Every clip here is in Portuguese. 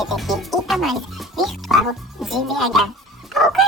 LGBTQ e mais virtual de BH. Ok?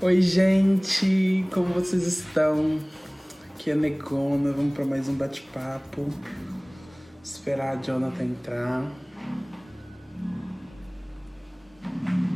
Oi, gente, como vocês estão? Aqui é Negona, vamos para mais um bate-papo. Esperar a Jonathan entrar.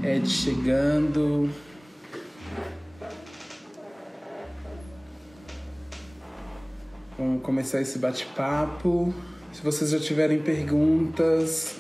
Ed chegando. Vamos começar esse bate-papo. Se vocês já tiverem perguntas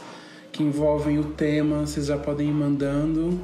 que envolvem o tema, vocês já podem ir mandando,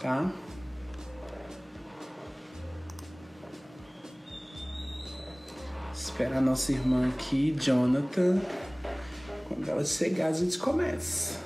tá? Espera a nossa irmã aqui, Jonathan. Quando ela chegar, a gente começa.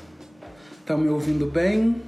Estão me ouvindo bem?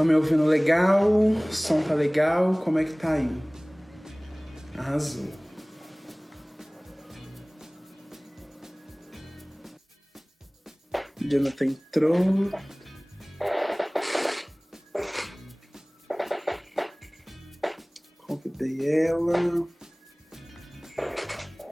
Estão me ouvindo legal? O som tá legal? Como é que tá aí? Arrasou. Jonathan entrou. Convidei ela.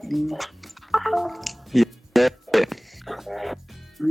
E...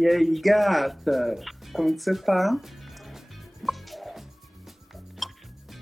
aí, gata? Como que você tá?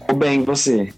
Tô bem, você?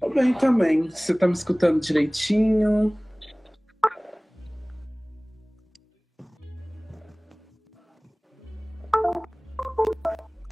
Tô bem também. Você tá me escutando direitinho?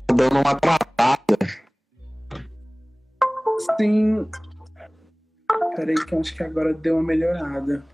Tá dando uma travada. Sim. Peraí que eu acho que agora deu uma melhorada.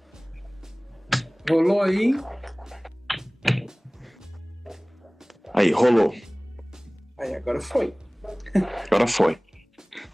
Rolou aí? Aí, rolou. Aí, agora foi. Agora foi.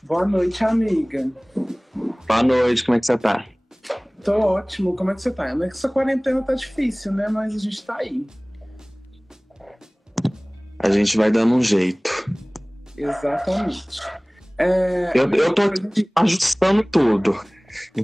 Boa noite, amiga. Boa noite, como é que você tá? Tô ótimo. Como é que você tá? Não é que essa quarentena tá difícil, né? Mas a gente tá aí. A gente vai dando um jeito. Exatamente. É, Eu, eu tô gente- ajustando tudo.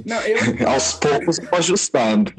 Não, eu, Aos poucos eu tô ajustando.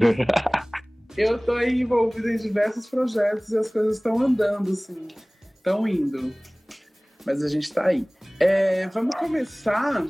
eu tô aí envolvido em diversos projetos e as coisas estão andando, assim. Estão indo. Mas a gente tá aí. É, vamos começar.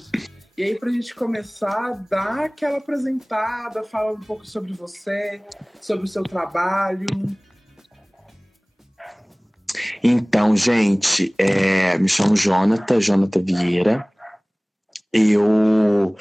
E aí, pra gente começar, dar aquela apresentada, falar um pouco sobre você, sobre o seu trabalho. Então, gente, é, me chamo Jonathan, Jonathan Vieira. Eu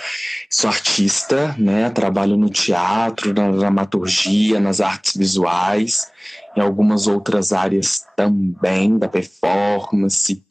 sou artista, né? Trabalho no teatro, na dramaturgia, nas artes visuais, em algumas outras áreas também, da performance.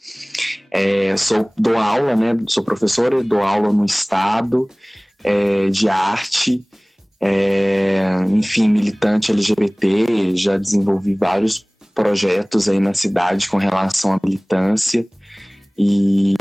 É, sou, dou aula, né? Sou professora dou aula no estado é, de arte. É, enfim, militante LGBT, já desenvolvi vários projetos aí na cidade com relação à militância e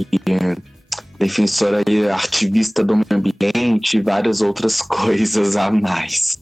defensora e ativista do meio ambiente e várias outras coisas a mais.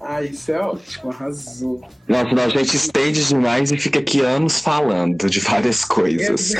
Ah, isso é ótimo, arrasou. Nossa, não, a gente estende demais e fica aqui anos falando de várias coisas.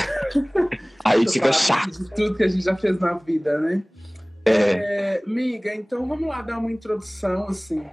Aí fica chato. De tudo que a gente já fez na vida, né? É, É, miga, então vamos lá dar uma introdução, assim.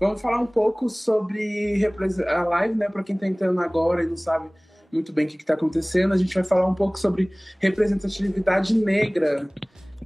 Vamos falar um pouco sobre a live, né? Para quem tá entrando agora e não sabe muito bem o que, que tá acontecendo, a gente vai falar um pouco sobre representatividade negra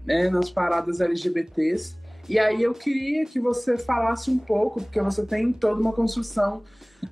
né, nas paradas LGBTs. E aí eu queria que você falasse um pouco, porque você tem toda uma construção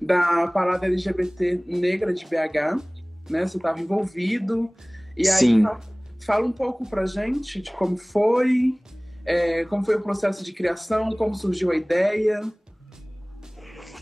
da parada LGBT negra de BH, né? Você estava envolvido. E aí Sim. fa- fala um pouco pra gente de como foi, é, como foi o processo de criação, como surgiu a ideia.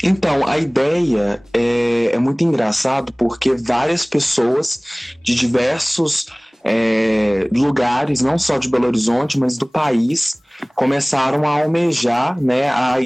Então, a ideia é, é muito engraçado porque várias pessoas de diversos é, lugares, não só de Belo Horizonte, mas do país, começaram a almejar, né, a,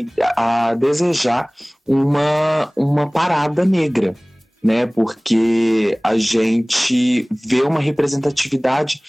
a desejar uma, uma parada negra, né, porque a gente vê uma representatividade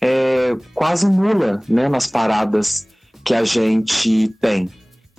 é, quase nula, né, nas paradas que a gente tem.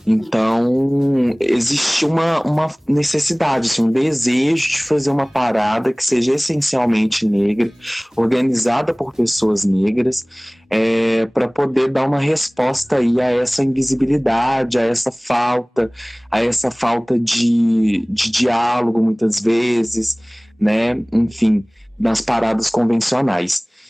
Então, existe uma, uma necessidade, assim, um desejo de fazer uma parada que seja essencialmente negra, organizada por pessoas negras, é, para poder dar uma resposta aí a essa invisibilidade, a essa falta, a essa falta de, de diálogo, muitas vezes, né? Enfim, nas paradas convencionais.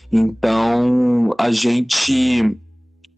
Então, a gente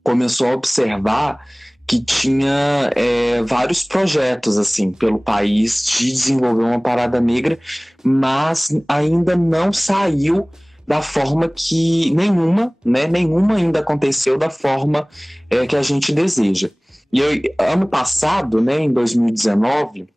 começou a observar que tinha é, vários projetos assim pelo país de desenvolver uma parada negra, mas ainda não saiu da forma que nenhuma, né, nenhuma ainda aconteceu da forma é, que a gente deseja. E eu, ano passado, né, em 2019,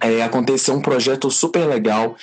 é, aconteceu um projeto super legal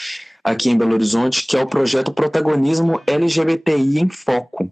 aqui em Belo Horizonte, que é o projeto Protagonismo LGBTI em Foco.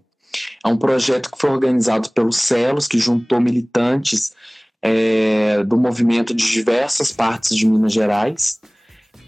É um projeto que foi organizado pelos Celos, que juntou militantes é, do movimento de diversas partes de Minas Gerais,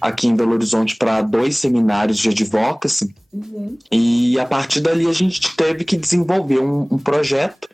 aqui em Belo Horizonte, para dois seminários de advocacy. Uhum. E a partir dali a gente teve que desenvolver um, um projeto,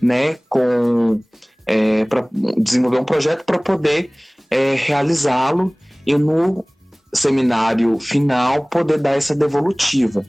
né, com é, para desenvolver um projeto para poder é, realizá-lo e no seminário final poder dar essa devolutiva.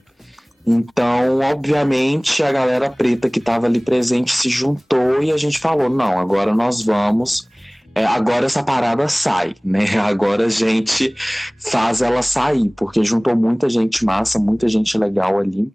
Então, obviamente, a galera preta que estava ali presente se juntou e a gente falou: não, agora nós vamos. É, agora essa parada sai, né? Agora a gente faz ela sair, porque juntou muita gente massa, muita gente legal ali.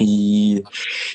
E,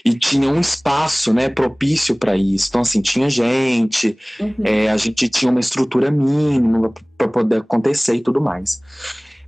e tinha um espaço né, propício para isso. Então, assim, tinha gente, uhum. é, a gente tinha uma estrutura mínima para poder acontecer e tudo mais.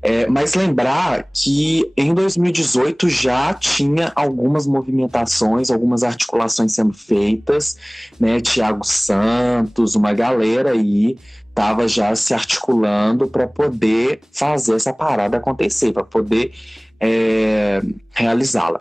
É, mas lembrar que em 2018 já tinha algumas movimentações, algumas articulações sendo feitas, né? Tiago Santos, uma galera aí estava já se articulando para poder fazer essa parada acontecer, para poder é, realizá-la.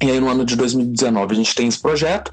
E aí no ano de 2019 a gente tem esse projeto,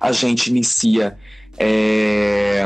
a gente inicia é,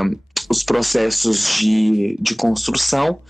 os processos de, de construção,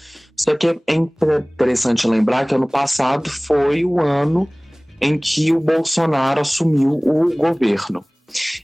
só que é interessante lembrar que ano passado foi o ano em que o Bolsonaro assumiu o governo.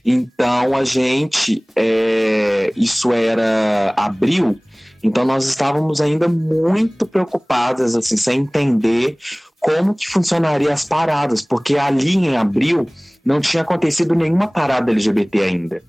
Então a gente, é, isso era abril, então nós estávamos ainda muito preocupadas, assim, sem entender como que funcionaria as paradas, porque ali em abril não tinha acontecido nenhuma parada LGBT ainda,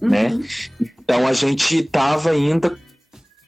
né? uhum. né? Então a gente estava ainda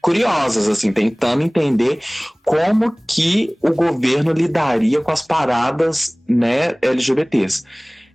curiosas, assim, tentando entender como que o governo lidaria com as paradas, né, LGBTs.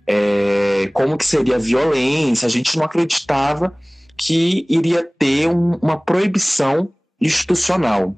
É, como que seria a violência, a gente não acreditava que iria ter um, uma proibição institucional.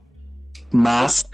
Mas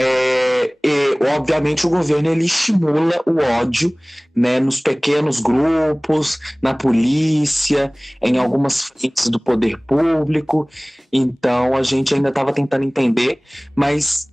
é, e, obviamente o governo ele estimula o ódio né, nos pequenos grupos, na polícia, em algumas frentes do poder público. Então a gente ainda estava tentando entender, mas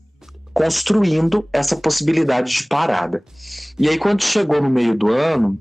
construindo essa possibilidade de parada. E aí, quando chegou no meio do ano,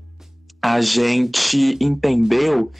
a gente entendeu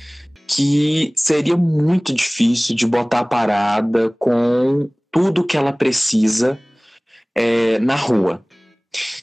que seria muito difícil de botar a parada com tudo que ela precisa é, na rua.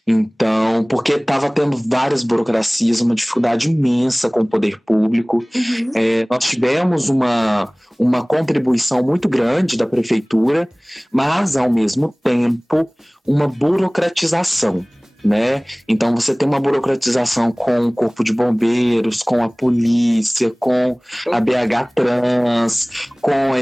Então, porque estava tendo várias burocracias, uma dificuldade imensa com o poder público. Uhum. É, nós tivemos uma, uma contribuição muito grande da prefeitura, mas, ao mesmo tempo, uma burocratização. Né? Então você tem uma burocratização com o corpo de bombeiros, com a polícia, com a BH Trans, com a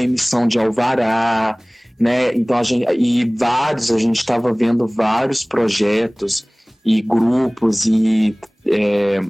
emissão de alvará né? Então a gente e vários a gente estava vendo vários projetos e grupos e é,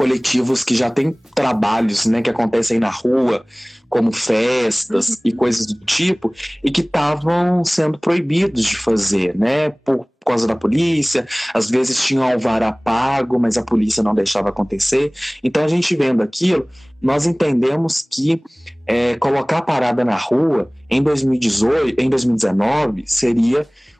coletivos que já têm trabalhos, né, que acontecem na rua, como festas uhum. e coisas do tipo, e que estavam sendo proibidos de fazer, né, por causa da polícia, às vezes tinham alvará pago, mas a polícia não deixava acontecer. Então a gente vendo aquilo, nós entendemos que é, colocar a parada na rua em 2018, em 2019 seria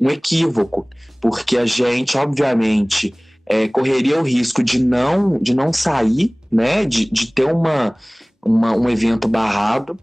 um equívoco, porque a gente, obviamente, é, correria o risco de não, de não sair, né, de, de ter uma, uma, um evento barrado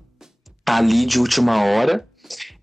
ali de última hora,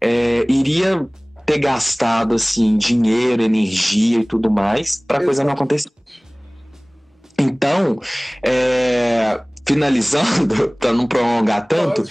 é, iria ter gastado assim dinheiro, energia e tudo mais para a coisa não acontecer. Então, é, finalizando, para não prolongar tanto,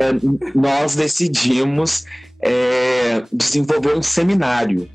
é, nós decidimos é, desenvolver um seminário.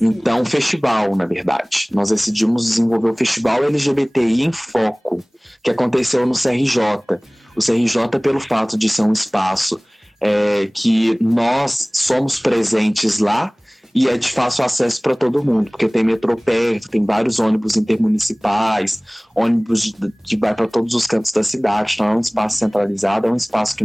Então, festival, na verdade. Nós decidimos desenvolver o Festival LGBTI em Foco, que aconteceu no CRJ. O CRJ, pelo fato de ser um espaço é, que nós somos presentes lá, e é de fácil acesso para todo mundo, porque tem metrô perto, tem vários ônibus intermunicipais, ônibus que vai para todos os cantos da cidade, então é um espaço centralizado, é um espaço que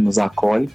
nos acolhe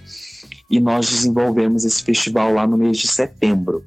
e nós desenvolvemos esse festival lá no mês de setembro.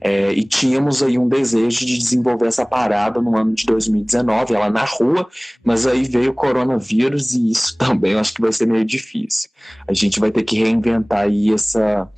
É, e tínhamos aí um desejo de desenvolver essa parada no ano de 2019, ela na rua, mas aí veio o coronavírus e isso também eu acho que vai ser meio difícil. A gente vai ter que reinventar aí essa,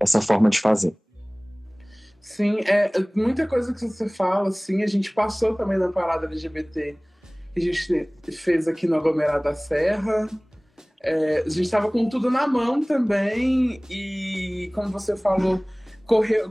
essa forma de fazer. Sim, é, muita coisa que você fala, assim, a gente passou também na parada LGBT que a gente fez aqui no aglomerado da Serra. É, a gente estava com tudo na mão também e, como você falou, correr,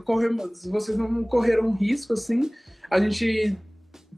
vocês não correram risco, assim. A gente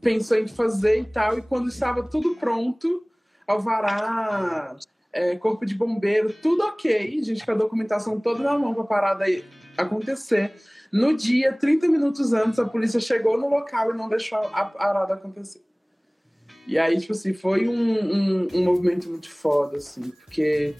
pensou em fazer e tal, e quando estava tudo pronto, alvará, é, corpo de bombeiro, tudo ok, a gente com a documentação toda na mão para a parada acontecer. No dia, 30 minutos antes, a polícia chegou no local e não deixou a parada acontecer. E aí, tipo assim, foi um, um, um movimento muito foda, assim, porque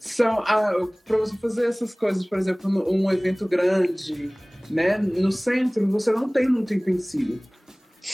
são ah, para você fazer essas coisas, por exemplo, um evento grande, né, no centro, você não tem muito empecilho.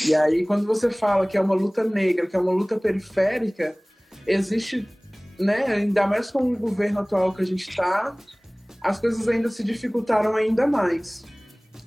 E aí, quando você fala que é uma luta negra, que é uma luta periférica, existe, né, ainda mais com o governo atual que a gente está, as coisas ainda se dificultaram ainda mais.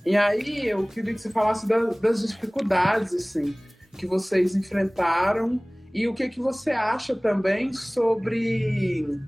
E aí eu queria que você falasse da, das dificuldades assim que vocês enfrentaram e o que que você acha também sobre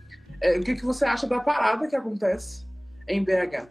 é, o que que você acha da parada que acontece em BH.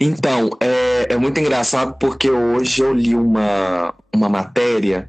Então, é, é muito engraçado porque hoje eu li uma, uma matéria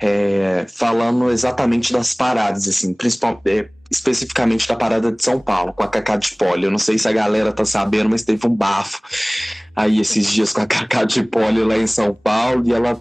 é, falando exatamente das paradas, assim, principalmente, é, especificamente da parada de São Paulo, com a Cacá de Poli. Eu não sei se a galera tá sabendo, mas teve um bafo aí esses dias com a Cacá de Poli lá em São Paulo e ela,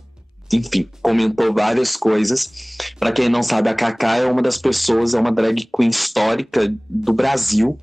enfim, comentou várias coisas. Para quem não sabe, a Cacá é uma das pessoas, é uma drag queen histórica do Brasil.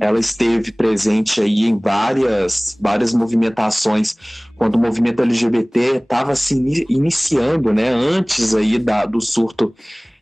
Ela esteve presente aí em várias, várias movimentações quando o movimento LGBT estava se iniciando, né, antes aí da, do surto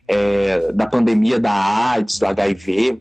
é, da pandemia da AIDS, do HIV.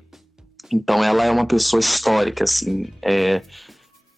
Então ela é uma pessoa histórica, assim, é,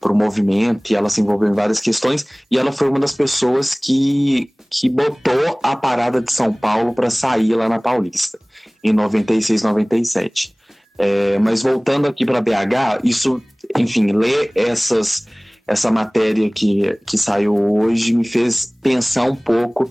para o movimento, e ela se envolveu em várias questões, e ela foi uma das pessoas que, que botou a parada de São Paulo para sair lá na Paulista, em 96, 97. É, mas voltando aqui para BH, isso, enfim, ler essas essa matéria que, que saiu hoje me fez pensar um pouco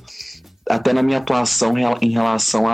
até na minha atuação em relação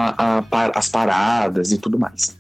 às paradas e tudo mais.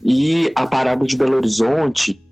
E a parada de Belo Horizonte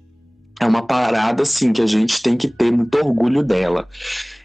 é uma parada assim que a gente tem que ter muito orgulho dela.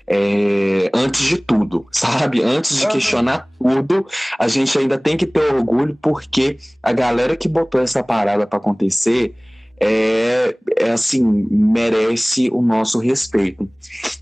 É, antes de tudo, sabe? Antes de questionar tudo, a gente ainda tem que ter orgulho porque a galera que botou essa parada para acontecer é, é, assim merece o nosso respeito,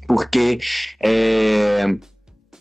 porque é,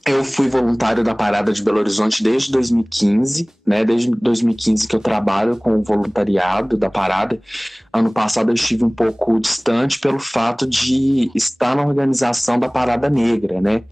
eu fui voluntário da Parada de Belo Horizonte desde 2015, né? Desde 2015 que eu trabalho com o voluntariado da Parada. Ano passado eu estive um pouco distante pelo fato de estar na organização da Parada Negra, né?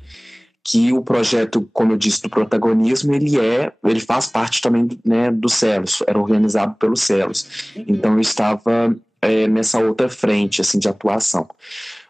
Que o projeto, como eu disse, do protagonismo, ele é, ele faz parte também né, do Celos, era organizado pelo Celos. Então eu estava é, nessa outra frente assim de atuação.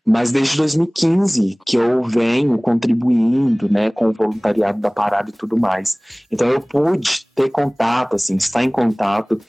Mas desde 2015 que eu venho contribuindo, né, com o voluntariado da parada e tudo mais. Então eu pude ter contato, assim, estar em contato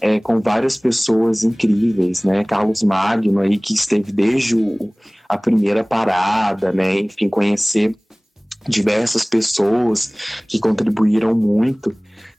é, com várias pessoas incríveis, né? Carlos Magno aí que esteve desde o, a primeira parada, né? Enfim, conhecer diversas pessoas que contribuíram muito.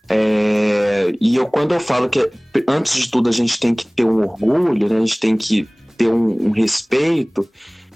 É, e eu quando eu falo que antes de tudo a gente tem que ter um orgulho, né? A gente tem que ter um, um respeito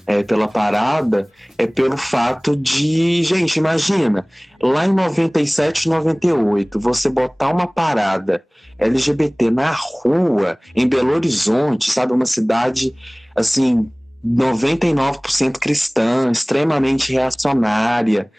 é, pela parada é pelo fato de, gente, imagina, lá em 97, 98, você botar uma parada LGBT na rua, em Belo Horizonte, sabe, uma cidade assim 99% cristã, extremamente reacionária,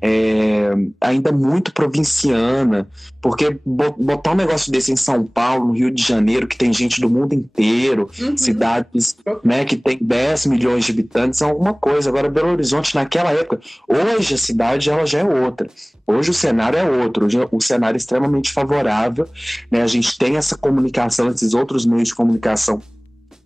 é, ainda muito provinciana, porque botar um negócio desse em São Paulo, no Rio de Janeiro, que tem gente do mundo inteiro, uhum. cidades né, que tem 10 milhões de habitantes, é alguma coisa. Agora, Belo Horizonte, naquela época, hoje a cidade ela já é outra. Hoje o cenário é outro, hoje o cenário é extremamente favorável. Né? A gente tem essa comunicação, esses outros meios de comunicação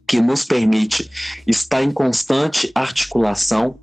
que nos permite estar em constante articulação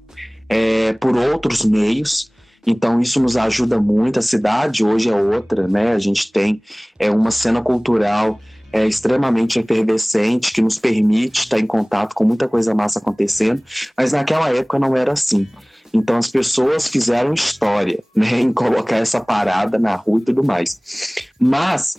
é, por outros meios. Então isso nos ajuda muito. A cidade hoje é outra, né? A gente tem é, uma cena cultural é, extremamente efervescente que nos permite estar em contato com muita coisa massa acontecendo, mas naquela época não era assim. Então as pessoas fizeram história, né, em colocar essa parada na rua e tudo mais. Mas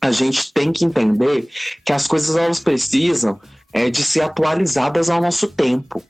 a gente tem que entender que as coisas elas precisam é, de ser atualizadas ao nosso tempo,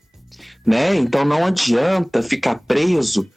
né? Então não adianta ficar preso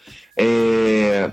é,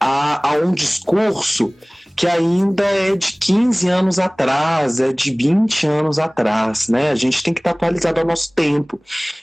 a, a um discurso que ainda é de 15 anos atrás, é de 20 anos atrás, né? A gente tem que estar atualizado ao nosso tempo.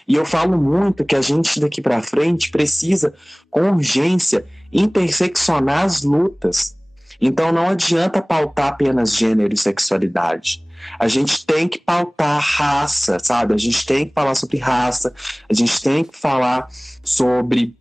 E eu falo muito que a gente daqui para frente precisa, com urgência, interseccionar as lutas. Então não adianta pautar apenas gênero e sexualidade. A gente tem que pautar raça, sabe? A gente tem que falar sobre raça, a gente tem que falar sobre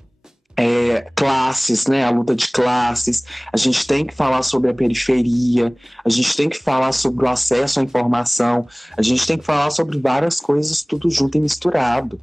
é, classes, né, a luta de classes, a gente tem que falar sobre a periferia, a gente tem que falar sobre o acesso à informação, a gente tem que falar sobre várias coisas tudo junto e misturado,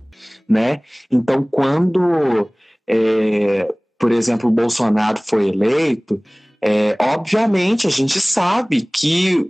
né? Então, quando, é, por exemplo, o Bolsonaro foi eleito, é, obviamente a gente sabe que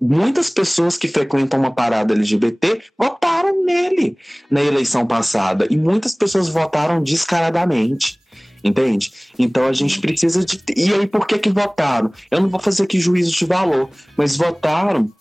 muitas pessoas que frequentam uma parada LGBT votaram nele na eleição passada e muitas pessoas votaram descaradamente. Entende? Então a gente precisa de. E aí, por que que votaram? Eu não vou fazer aqui juízo de valor, mas votaram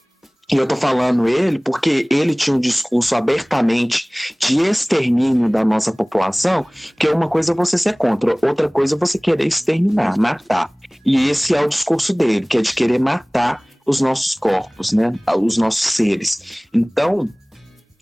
e eu tô falando ele porque ele tinha um discurso abertamente de extermínio da nossa população, que é uma coisa você ser contra, outra coisa você querer exterminar, matar. E esse é o discurso dele, que é de querer matar os nossos corpos, né? Os nossos seres. Então,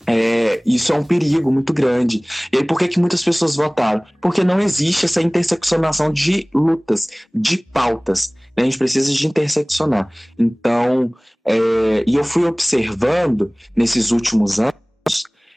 é, isso é um perigo muito grande. E aí, por que, que muitas pessoas votaram? Porque não existe essa interseccionação de lutas, de pautas. Né? A gente precisa de interseccionar. Então, é, e eu fui observando nesses últimos anos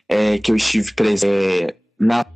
é, que eu estive presente é, na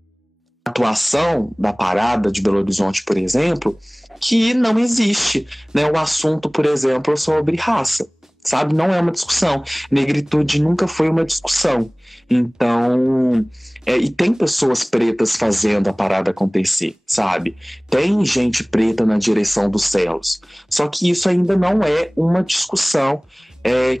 atuação da parada de Belo Horizonte, por exemplo, que não existe né, o assunto, por exemplo, sobre raça, sabe? Não é uma discussão. Negritude nunca foi uma discussão. Então, é, e tem pessoas pretas fazendo a parada acontecer, sabe? Tem gente preta na direção dos céus. Só que isso ainda não é uma discussão é,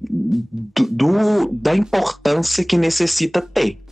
do, da importância que necessita ter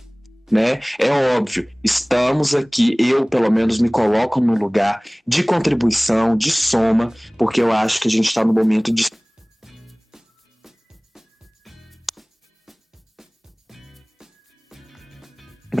né? É óbvio, estamos aqui, eu pelo menos me coloco no lugar de contribuição, de soma, porque eu acho que a gente está no momento de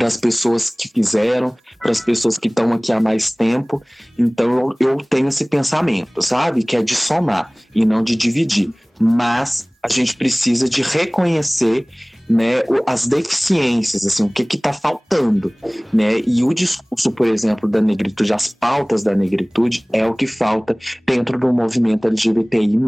para as pessoas que fizeram, para as pessoas que estão aqui há mais tempo. Então eu, eu, tenho esse pensamento, sabe? Que é de somar e não de dividir. Mas a gente precisa de reconhecer né, as deficiências, assim, o que está faltando, né? E o discurso, por exemplo, da negritude, as pautas da negritude é o que falta dentro do movimento LGBTI+.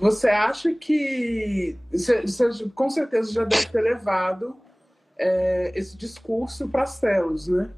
Você acha que com certeza já deve ter levado é, esse discurso para células, né?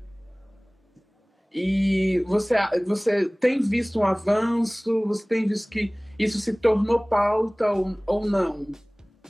E você, você tem visto um avanço? Você tem visto que isso se tornou pauta ou, ou não?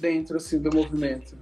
dentro assim, do movimento?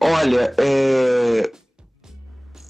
Olha, é...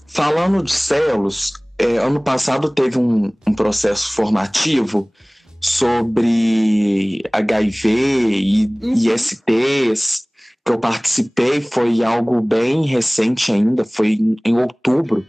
falando de celos, é, ano passado teve um, um, processo formativo sobre HIV e uhum. ISTs que eu participei, foi algo bem recente ainda, foi em, outubro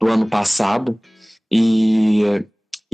do ano passado. E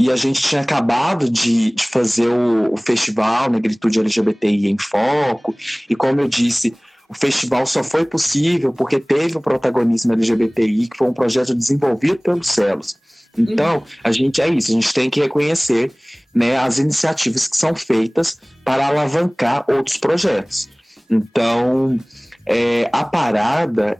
e a gente tinha acabado de, de fazer o, o, festival Negritude LGBTI em Foco, e como eu disse, o festival só foi possível porque teve o protagonismo LGBTI, que foi um projeto desenvolvido pelos Celos. Então, uhum. a gente é isso, a gente tem que reconhecer né, as iniciativas que são feitas para alavancar outros projetos. Então, é, a parada,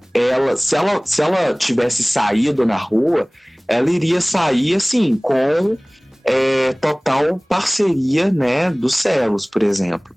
ela, se ela, se ela tivesse saído na rua, ela iria sair assim com é, total parceria, né, dos Celos, por exemplo.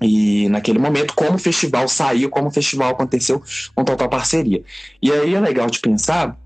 E naquele momento, como o festival saiu, como o festival aconteceu, com total parceria. E aí é legal de pensar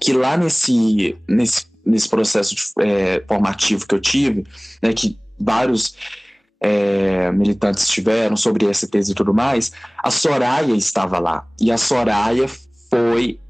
que lá nesse, nesse, nesse processo de, é, formativo que eu tive, né, que vários é, militantes tiveram sobre STs e tudo mais, a Soraya estava lá. E a Soraya foi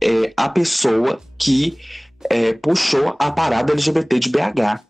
é, a pessoa que é, puxou a parada LGBT de BH.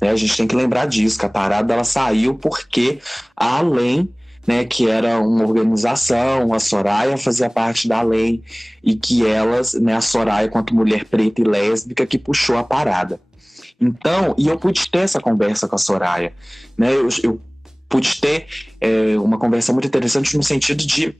Né? A gente tem que lembrar disso, que a parada ela saiu porque a Além, né, que era uma organização, a Soraya fazia parte da Além, e que elas, né, a Soraya, quanto mulher preta e lésbica, que puxou a parada. Então, e eu pude ter essa conversa com a Soraya, né? Eu, eu pude ter é, uma conversa muito interessante no sentido de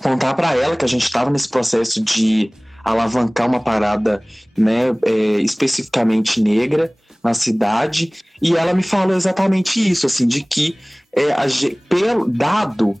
contar para ela que a gente estava nesse processo de alavancar uma parada, né, é, especificamente negra na cidade, e ela me falou exatamente isso, assim, de que é, a, pelo, dado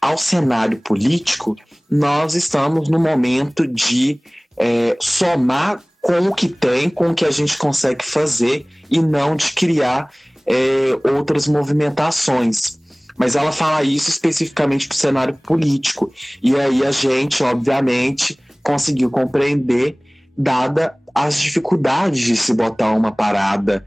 ao cenário político, nós estamos no momento de é, somar com o que tem, com o que a gente consegue fazer e não de criar é, outras movimentações. Mas ela fala isso especificamente para o cenário político. E aí a gente, obviamente, conseguiu compreender, dada as dificuldades de se botar uma parada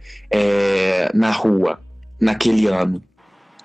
é, na rua naquele ano.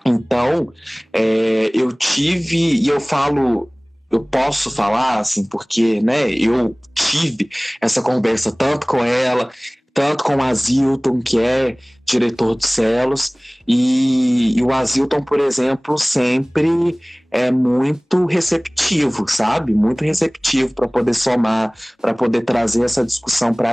Então, é, eu tive, e eu falo eu posso falar, assim, porque, né, eu tive essa conversa tanto com ela, tanto com o Azilton, que é diretor de Celos, e, e o Azilton, por exemplo, sempre é muito receptivo, sabe? Muito receptivo para poder somar, para poder trazer essa discussão para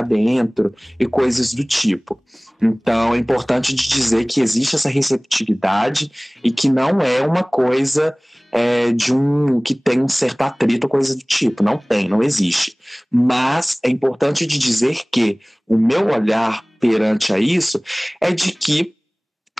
dentro e coisas do tipo. Então, é importante de dizer que existe essa receptividade e que não é uma coisa é, de um que tem um certo atrito ou coisa do tipo. Não tem, não existe. Mas é importante de dizer que o meu olhar perante a isso é de que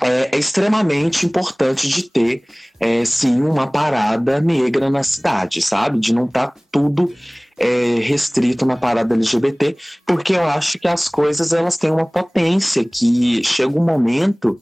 é, é extremamente importante de ter, é, sim, uma parada negra na cidade, sabe? De não estar tá tudo é, restrito na parada LGBT, porque eu acho que as coisas elas têm uma potência que chega um momento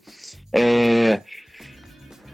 é,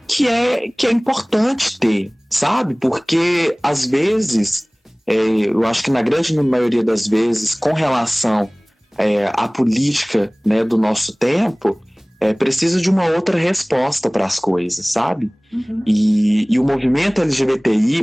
que é que é importante ter, sabe? Porque às vezes, é, eu acho que na grande maioria das vezes, com relação é, à política né, do nosso tempo, é, precisa de uma outra resposta para as coisas, sabe? Uhum. E, e o movimento LGBTI,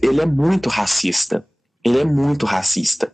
ele é muito racista. Ele é muito racista.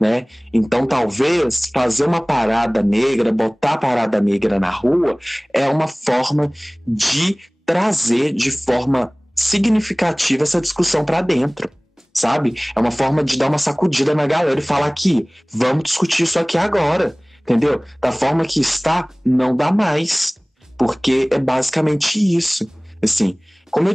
Né? Então, talvez fazer uma parada negra, botar a parada negra na rua, é uma forma de trazer de forma significativa essa discussão para dentro, sabe? É uma forma de dar uma sacudida na galera e falar aqui, vamos discutir isso aqui agora, entendeu? Da forma que está, não dá mais, porque é basicamente isso. Assim, como eu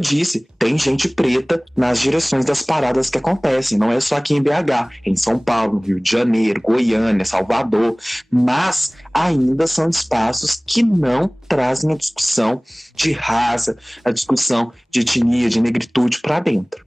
disse, tem gente preta nas direções das paradas que acontecem. Não é só aqui em BH, em São Paulo, Rio de Janeiro, Goiânia, Salvador. Mas ainda são espaços que não trazem a discussão de raça, a discussão de etnia, de negritude para dentro.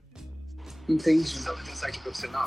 Entendi.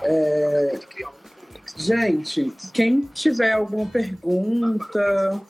É... Gente, quem tiver alguma pergunta,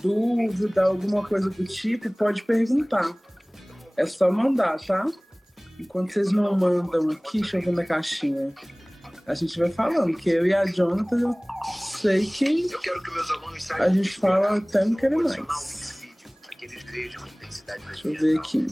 dúvida, alguma coisa do tipo, pode perguntar. É só mandar, tá? Enquanto vocês não mandam aqui, deixa eu ver na caixinha. A gente vai falando, que eu e a Jonathan, eu sei que a gente fala até não querer mais. Deixa eu ver aqui.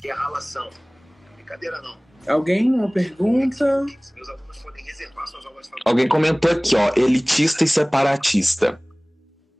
Que é ralação. Brincadeira não. Alguém? Uma pergunta? Alguém comentou aqui, ó, elitista e separatista.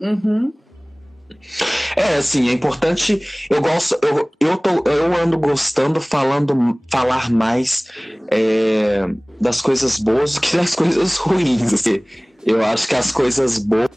Uhum. É, assim, é importante. Eu gosto, eu, eu, tô, eu ando gostando falando, falar mais é, das coisas boas do que das coisas ruins. Assim. Eu acho que as coisas boas.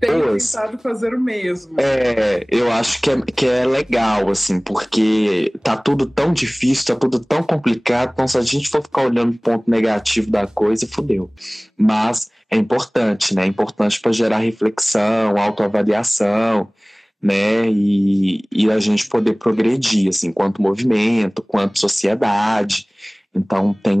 Tem tentado fazer o mesmo. É, eu acho que é, que é legal, assim, porque tá tudo tão difícil, tá tudo tão complicado, então se a gente for ficar olhando o ponto negativo da coisa, fodeu. Mas é importante, né? É importante para gerar reflexão, autoavaliação, né? E, e a gente poder progredir, assim, quanto movimento, quanto sociedade. Então tem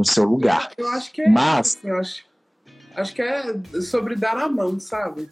o seu lugar. Eu acho que é Mas, isso, assim, eu acho, acho que é sobre dar a mão, sabe?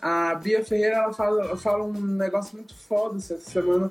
A Bia Ferreira ela fala, fala um negócio muito foda essa semana.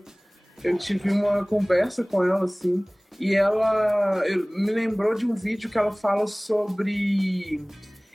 Eu tive uma conversa com ela, assim, e ela me lembrou de um vídeo que ela fala sobre.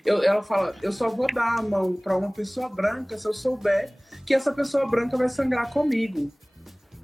Eu, ela fala: eu só vou dar a mão para uma pessoa branca se eu souber que essa pessoa branca vai sangrar comigo.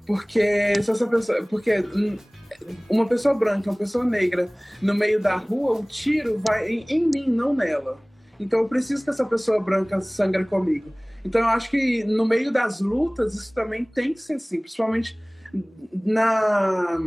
Porque se essa pessoa. Porque uma pessoa branca, uma pessoa negra, no meio da rua, o tiro vai em, em mim, não nela. Então eu preciso que essa pessoa branca sangre comigo. Então eu acho que no meio das lutas isso também tem que ser assim, principalmente na,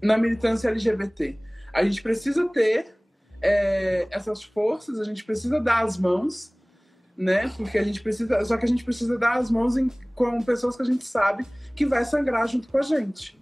na militância LGBT. A gente precisa ter é, essas forças, a gente precisa dar as mãos, né? Porque a gente precisa. Só que a gente precisa dar as mãos em, com pessoas que a gente sabe que vai sangrar junto com a gente.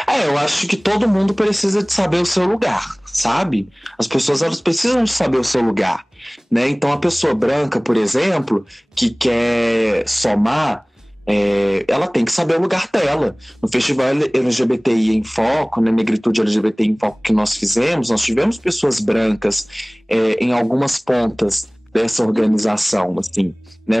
É, eu acho que todo mundo precisa de saber o seu lugar, sabe? As pessoas elas precisam de saber o seu lugar, né? Então a pessoa branca, por exemplo, que quer somar, é, ela tem que saber o lugar dela. No Festival LGBTI em Foco, na né, Negritude LGBTI em Foco que nós fizemos, nós tivemos pessoas brancas é, em algumas pontas dessa organização, assim, né,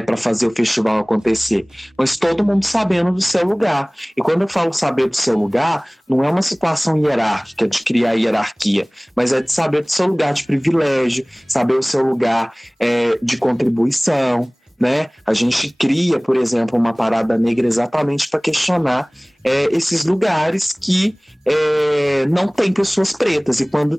para fazer o festival acontecer. Mas todo mundo sabendo do seu lugar. E quando eu falo saber do seu lugar, não é uma situação hierárquica de criar hierarquia, mas é de saber do seu lugar de privilégio, saber o seu lugar é, de contribuição, né? A gente cria, por exemplo, uma parada negra exatamente para questionar é, esses lugares que é, não tem pessoas pretas e quando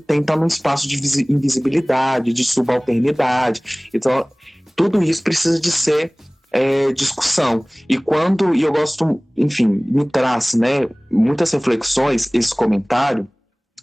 tem tá num espaço de invisibilidade, de subalternidade. Então, tudo isso precisa de ser é, discussão. E quando, e eu gosto, enfim, me traz né, muitas reflexões esse comentário,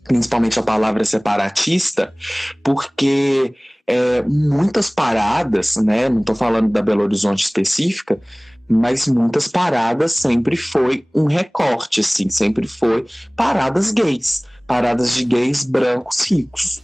principalmente a palavra separatista, porque é, muitas paradas, né? Não estou falando da Belo Horizonte específica, mas muitas paradas sempre foi um recorte, assim, sempre foi paradas gays, paradas de gays brancos ricos,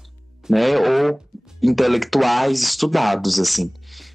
né? Ou intelectuais estudados, assim.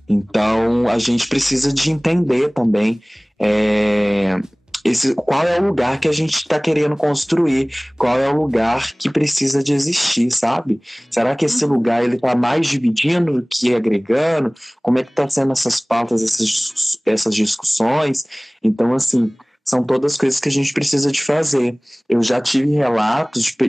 Então a gente precisa de entender também é, esse, qual é o lugar que a gente está querendo construir, qual é o lugar que precisa de existir, sabe? Será que esse uhum. lugar ele está mais dividindo do que agregando? Como é que está sendo essas pautas, essas, essas discussões? Então, assim, são todas coisas que a gente precisa de fazer. Eu já tive relatos de,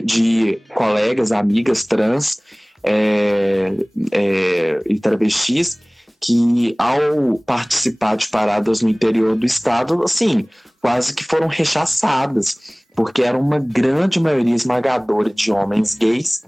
de colegas, amigas trans é, é, e travestis que ao participar de paradas no interior do estado, assim, quase que foram rechaçadas, porque era uma grande maioria esmagadora de homens gays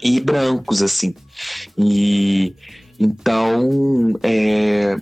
e brancos, assim. E então é,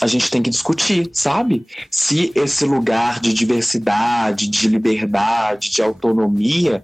a gente tem que discutir, sabe? Se esse lugar de diversidade, de liberdade, de autonomia,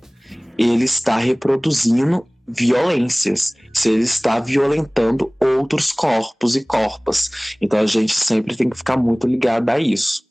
ele está reproduzindo violências, se ele está violentando outros corpos e corpas. Então a gente sempre tem que ficar muito ligado a isso.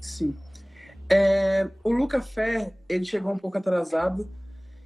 Sim. É, o Luca Fé, ele chegou um pouco atrasado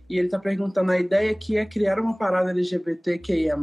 e ele está perguntando a ideia que é criar uma parada LGBTQIA+,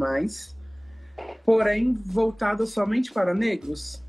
porém voltada somente para negros.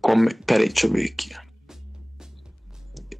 Como... Peraí, deixa eu ver aqui.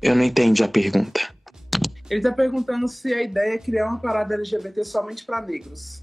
Eu não entendi a pergunta. Ele está perguntando se a ideia é criar uma parada LGBT somente para negros.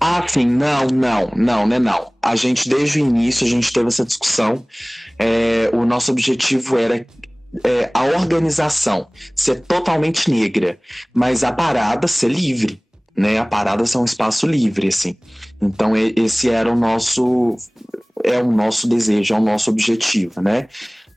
Ah, sim, não, não, não, né, não. A gente, desde o início, a gente teve essa discussão. É, o nosso objetivo era é, a organização ser totalmente negra, mas a parada ser livre, né? A parada ser um espaço livre, assim. Então, esse era o nosso, é o nosso desejo, é o nosso objetivo, né?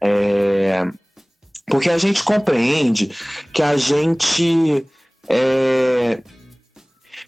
É, porque a gente compreende que a gente. É...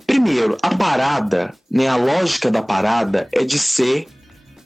Primeiro, a parada, né, a lógica da parada é de ser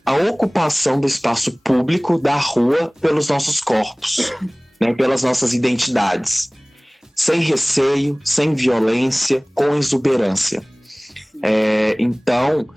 a ocupação do espaço público da rua pelos nossos corpos, né, pelas nossas identidades, sem receio, sem violência, com exuberância. É, então,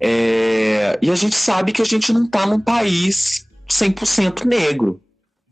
é, e a gente sabe que a gente não está num país 100% negro.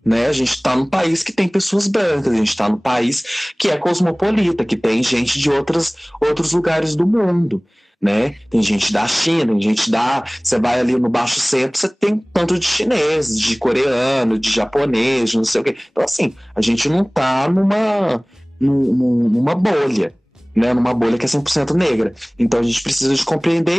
Né? A gente está num país que tem pessoas brancas, a gente está num país que é cosmopolita, que tem gente de outras, outros lugares do mundo. né? Tem gente da China, tem gente da. Você vai ali no Baixo Centro, você tem tanto de chinês, de coreano, de japonês, não sei o quê. Então, assim, a gente não tá numa, numa bolha, né? Numa bolha que é 100% negra. Então, a gente precisa de compreender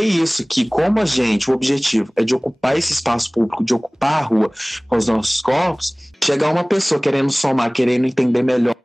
isso, que como a gente, o objetivo é de ocupar esse espaço público, de ocupar a rua com os nossos corpos, chegar uma pessoa querendo somar, querendo entender melhor,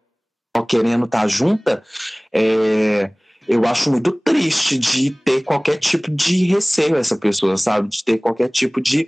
querendo estar tá junta, é eu acho muito triste de ter qualquer tipo de receio essa pessoa, sabe? De ter qualquer tipo de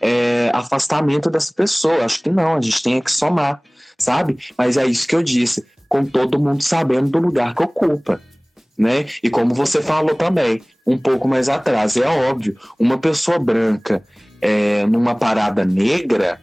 é, afastamento dessa pessoa. Acho que não, a gente tem que somar, sabe? Mas é isso que eu disse, com todo mundo sabendo do lugar que ocupa. Né? E como você falou também, um pouco mais atrás, é óbvio, uma pessoa branca é, numa parada negra,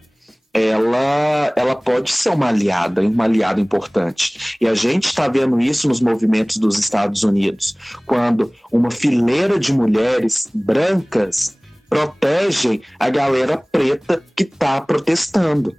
ela, ela pode ser uma aliada, uma aliada importante. E a gente está vendo isso nos movimentos dos Estados Unidos, quando uma fileira de mulheres brancas protegem a galera preta que está protestando.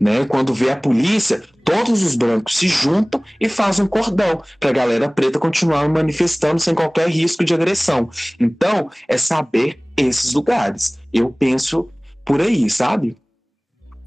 Né? Quando vê a polícia, todos os brancos se juntam e fazem um cordão para a galera preta continuar manifestando sem qualquer risco de agressão. Então, é saber esses lugares. Eu penso por aí, sabe?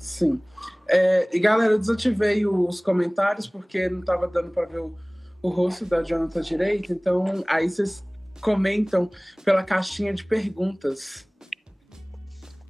Sim. É, e galera, eu desativei os comentários porque não estava dando para ver o, o rosto da Jonathan direito, então aí vocês comentam pela caixinha de perguntas.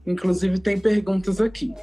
Inclusive tem perguntas aqui.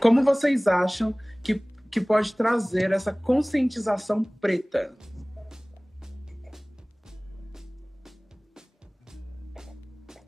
Como vocês acham que, que pode trazer essa conscientização preta?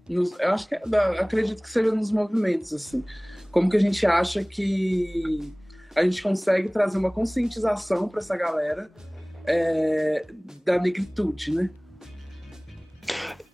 Nos, eu acho que é, acredito que seja nos movimentos assim como que a gente acha que a gente consegue trazer uma conscientização para essa galera é, da negritude, né?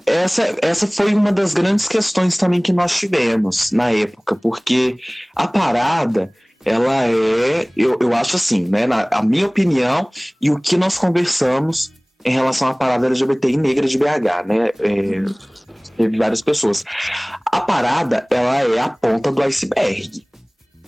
Essa, essa foi uma das grandes questões também que nós tivemos na época, porque a parada, ela é, eu, eu acho assim, né, na, a minha opinião e o que nós conversamos em relação à parada LGBTI negra de BH, né, é, teve várias pessoas. A parada, ela é a ponta do iceberg,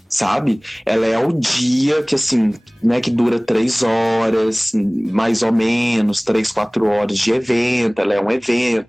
sabe? Ela é o dia que, assim, né, que dura três horas, mais ou menos, três, quatro horas de evento. Ela é um evento,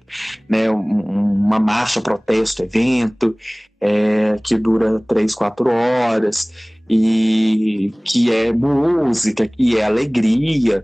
né, uma marcha, protesto, evento, é, que dura três, quatro horas, e que é música, que é alegria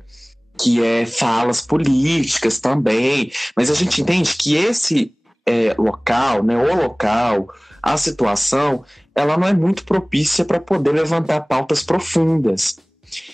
que é falas políticas também, mas a gente entende que esse é, local, né, o local, a situação, ela não é muito propícia para poder levantar pautas profundas.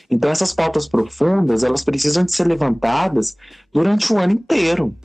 Então essas pautas profundas, elas precisam de ser levantadas durante o ano inteiro,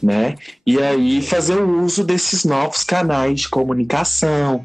né? E aí fazer o uso desses novos canais de comunicação,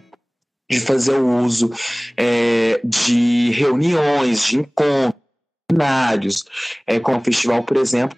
de fazer o uso é, de reuniões, de encontros, seminários, é, como o festival, por exemplo,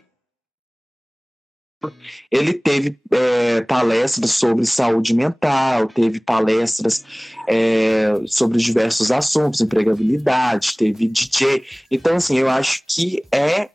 ele teve é, palestras sobre saúde mental, teve palestras é, sobre diversos assuntos, empregabilidade, teve DJ. Então, assim, eu acho que é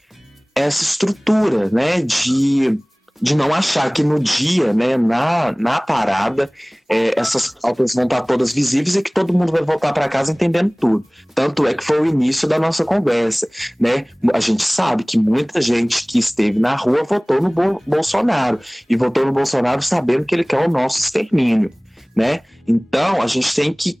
essa estrutura, né, de de não achar que no dia, né, na, na parada, é, essas pautas vão estar todas visíveis e que todo mundo vai voltar para casa entendendo tudo. Tanto é que foi o início da nossa conversa, né? A gente sabe que muita gente que esteve na rua votou no Bo Bolsonaro e votou no Bolsonaro sabendo que ele quer o nosso extermínio, né? Então a gente tem que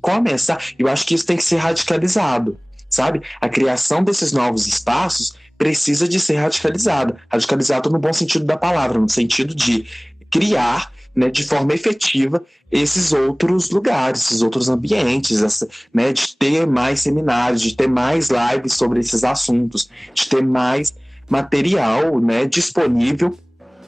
começar. Eu acho que isso tem que ser radicalizado, sabe? A criação desses novos espaços precisa de ser radicalizada. Radicalizado no bom sentido da palavra, no sentido de criar né, de forma efetiva esses outros lugares, esses outros ambientes, essa, né, de ter mais seminários, de ter mais lives sobre esses assuntos, de ter mais material né, disponível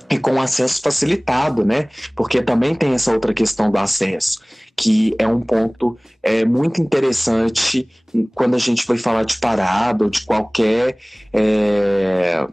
e com acesso facilitado, né? Porque também tem essa outra questão do acesso que é um ponto é, muito interessante quando a gente vai falar de parada ou de qualquer é,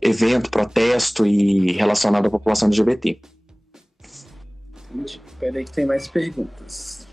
evento, protesto e relacionado à população LGBT. Espera aí que tem mais perguntas.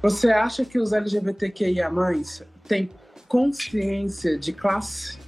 Você acha que os LGBTQIA+, têm consciência de classe?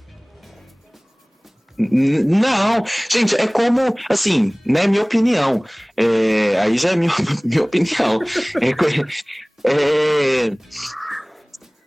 Não, gente, é como, assim, né, minha opinião. É, aí já é minha, minha opinião. É, é,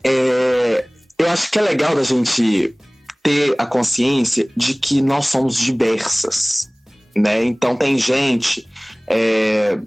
é, eu acho que é legal da gente ter a consciência de que nós somos diversas, né? Então tem gente é,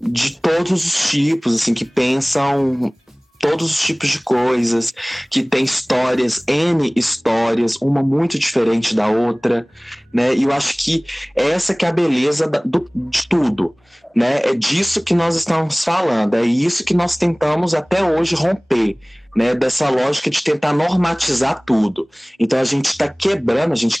de todos os tipos, assim, que pensam todos os tipos de coisas, que tem histórias, N histórias, uma muito diferente da outra, né? E eu acho que essa que é a beleza da, do, de tudo, né? É disso que nós estamos falando, é isso que nós tentamos até hoje romper, né, dessa lógica de tentar normatizar tudo. Então a gente está quebrando, a gente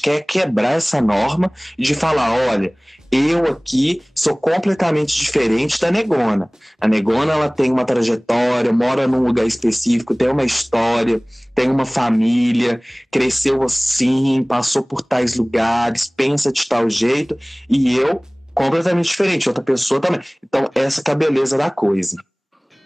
quer quebrar essa norma de falar, olha, eu aqui sou completamente diferente da Negona. A Negona ela tem uma trajetória, mora num lugar específico, tem uma história, tem uma família, cresceu assim, passou por tais lugares, pensa de tal jeito, e eu completamente diferente, outra pessoa também. Então essa é a beleza da coisa.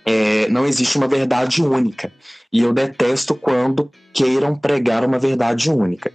É, não existe uma verdade única. E eu detesto quando queiram pregar uma verdade única.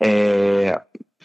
É,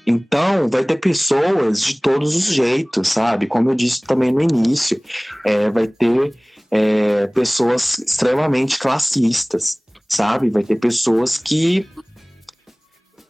então, vai ter pessoas de todos os jeitos, sabe? Como eu disse também no início, é, vai ter é, pessoas extremamente classistas, sabe? Vai ter pessoas que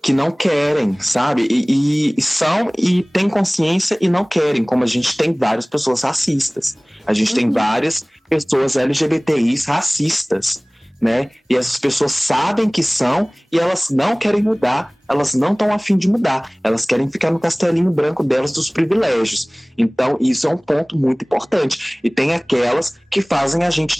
que não querem, sabe? E, e, são e têm consciência e não querem, como a gente tem várias pessoas racistas. A gente uhum. tem várias pessoas LGBTIs racistas, né? E essas pessoas sabem que são e elas não querem mudar, elas não estão afim de mudar, elas querem ficar no castelinho branco delas dos privilégios. Então, isso é um ponto muito importante. E tem aquelas que fazem a gente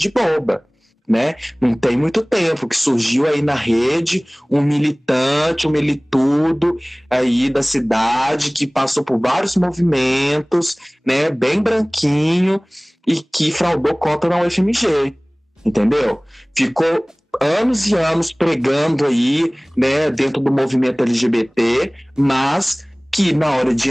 de boba. Né? Não tem muito tempo que surgiu aí na rede um militante, um militudo aí da cidade que passou por vários movimentos, né, bem branquinho e que fraudou cota na UFMG entendeu? Ficou anos e anos pregando aí, né, dentro do movimento LGBT, mas que na hora de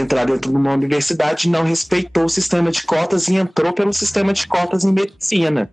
entrar dentro de uma universidade não respeitou o sistema de cotas e entrou pelo sistema de cotas em medicina.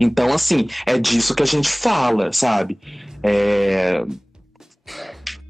Então, assim, é disso que a gente fala, sabe? É...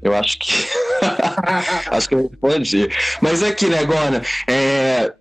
Eu acho que. acho que eu respondi. Mas aqui, né, Gona? É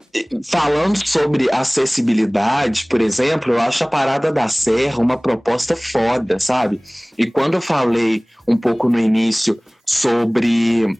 falando sobre acessibilidade, por exemplo, eu acho a Parada da Serra uma proposta foda, sabe? E quando eu falei um pouco no início sobre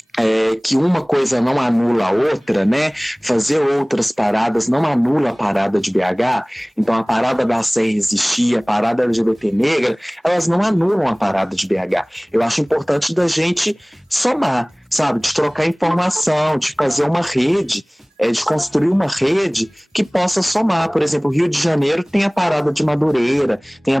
é, que uma coisa não anula a outra, né? Fazer outras paradas não anula a parada de BH. Então a parada da Serra existia, a parada LGBT negra, elas não anulam a parada de BH. Eu acho importante da gente somar, sabe? De trocar informação, de fazer uma rede é de construir uma rede que possa somar. Por exemplo, o Rio de Janeiro tem a parada de Madureira, tem a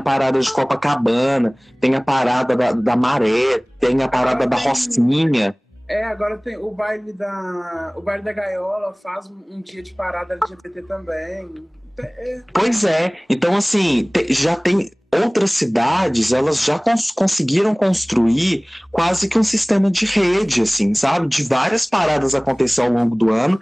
parada de Copacabana, tem a parada da, da Maré, tem a parada da Rocinha. É, agora tem o baile da o baile da Gaiola faz um dia de parada LGBT também. É. Pois é. Então assim, já tem outras cidades, elas já cons conseguiram construir quase que um sistema de rede, assim, sabe? De várias paradas acontecer ao longo do ano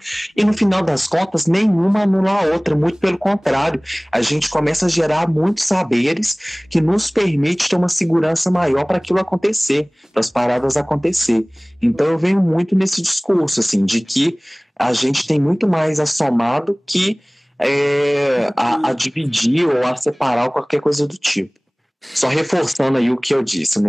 e no final das contas nenhuma anula a outra, muito pelo contrário, a gente começa a gerar muitos saberes que nos permite ter uma segurança maior para aquilo acontecer, para as paradas acontecer. Então eu venho muito nesse discurso, assim, de que a gente tem muito mais a somar do que é, a, a, dividir ou a separar ou qualquer coisa do tipo. Só reforçando aí o que eu disse no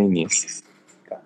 início. Tá.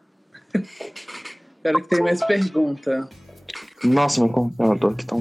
Espero que tenha mais pergunta. Nossa, meu computador aqui tá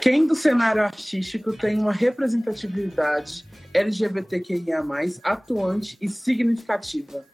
Quem do cenário artístico tem uma representatividade LGBTQIA+, atuante e significativa?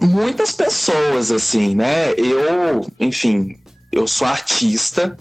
Muitas pessoas, assim, né? Eu, enfim, eu sou artista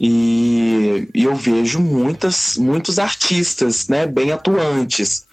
e, eu vejo muitas, muitos artistas, né, bem atuantes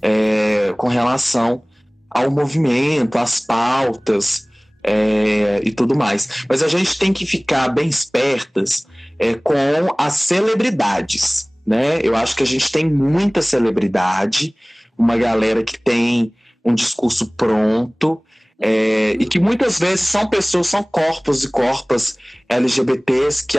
é, com relação ao movimento, às pautas é, e tudo mais. Mas a gente tem que ficar bem espertas é, com as celebridades, né? Eu acho que a gente tem muita celebridade, uma galera que tem um discurso pronto, é, e que muitas vezes são pessoas, são corpos e corpas LGBTs que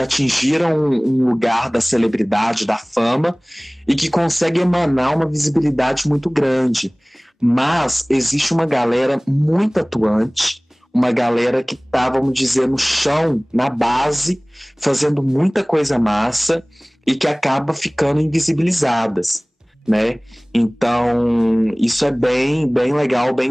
atingiram um lugar da celebridade, da fama, e que conseguem emanar uma visibilidade muito grande. Mas existe uma galera muito atuante, uma galera que está, vamos dizer, no chão, na base, fazendo muita coisa massa e que acaba ficando invisibilizadas. Né? Então, isso é bem, bem legal, bem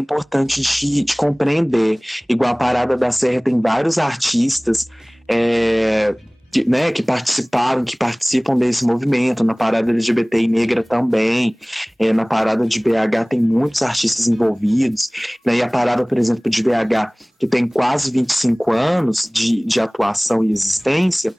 importante de, de compreender. Igual a Parada da Serra tem vários artistas é, que, né, que participaram, que participam desse movimento, na Parada LGBT e Negra também, é, na Parada de BH tem muitos artistas envolvidos, né, e a Parada, por exemplo, de BH, que tem quase 25 anos de, de atuação e existência,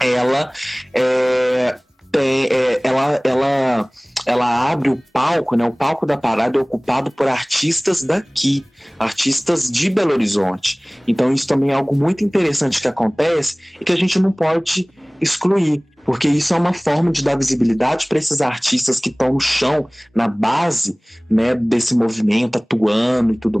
ela é, tem, é, ela, ela ela abre o palco, né? O palco da parada é ocupado por artistas daqui, artistas de Belo Horizonte. Então isso também é algo muito interessante que acontece e que a gente não pode excluir, porque isso é uma forma de dar visibilidade para esses artistas que estão no chão, na base, né, desse movimento, atuando e tudo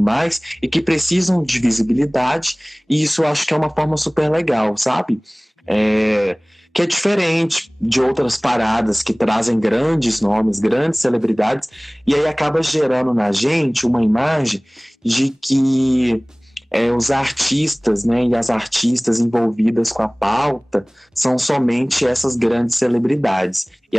mais, e que precisam de visibilidade. E isso eu acho que é uma forma super legal, sabe? É, que é diferente de outras paradas que trazem grandes nomes, grandes celebridades, e aí acaba gerando na gente uma imagem de que é, os artistas né, e as artistas envolvidas com a pauta são somente essas grandes celebridades. E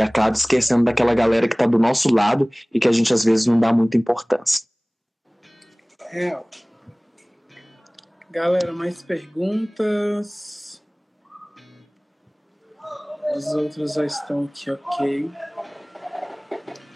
acaba esquecendo daquela galera que está do nosso lado e que a gente às vezes não dá muita importância. É. Galera, mais perguntas? Os outros já estão aqui, ok.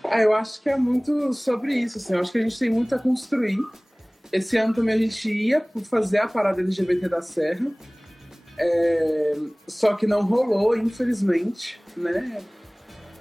Ah, eu acho que é muito sobre isso, assim. Eu acho que a gente tem muito a construir. Esse ano também a gente ia fazer a parada LGBT da Serra. É... Só que não rolou, infelizmente, né?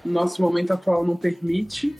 Nosso momento atual não permite.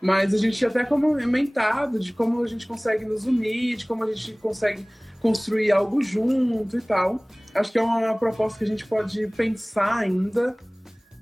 Mas a gente tinha até comentado de como a gente consegue nos unir, de como a gente consegue construir algo junto e tal. Acho que é uma, proposta que a gente pode pensar ainda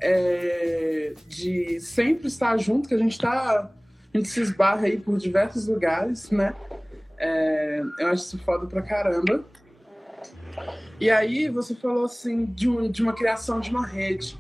é, de sempre estar junto, que a gente está a gente se esbarra aí por diversos lugares, né? É, eu acho isso foda pra caramba. E aí você falou assim de, um, de uma criação de uma rede.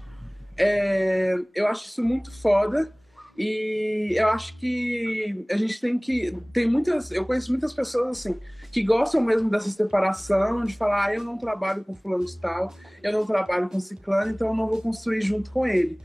É, eu acho isso muito foda e eu acho que a gente tem que tem muitas eu conheço muitas pessoas assim que gostam mesmo dessa separação, de falar, ah, eu não trabalho com fulano de tal, eu não trabalho com ciclano, então eu não vou construir junto com ele.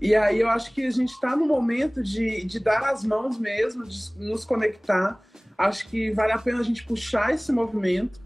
E aí eu acho que a gente está no momento de, de dar as mãos mesmo, de nos conectar. Acho que vale a pena a gente puxar esse movimento,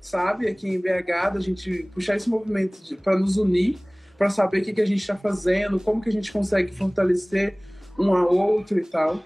sabe, aqui em BH, a gente puxar esse movimento para nos unir, para saber o que, que a gente está fazendo, como que a gente consegue fortalecer um ao outro e tal.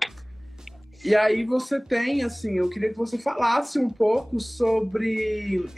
E aí você tem, assim, eu queria que você falasse um pouco sobre,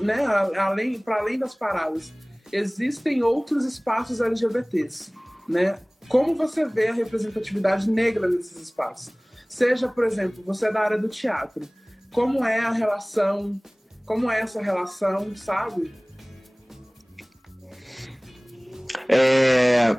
né, além, para além das paradas, existem outros espaços LGBTs, né? Como você vê a representatividade negra nesses espaços? Seja, por exemplo, você é da área do teatro, como é a relação, como é essa relação, sabe? É,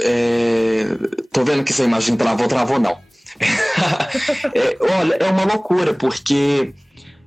é, tô vendo que essa imagem travou, travou não. é, olha, é uma loucura, porque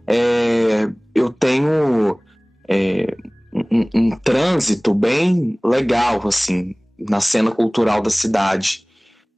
é, eu tenho é, um, um, trânsito bem legal, assim, na cena cultural da cidade.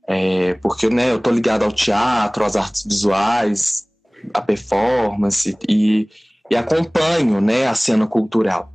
É, porque né, eu tô ligado ao teatro, às artes visuais, à performance e, e acompanho né, a cena cultural.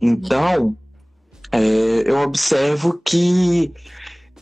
Então, é, eu observo que,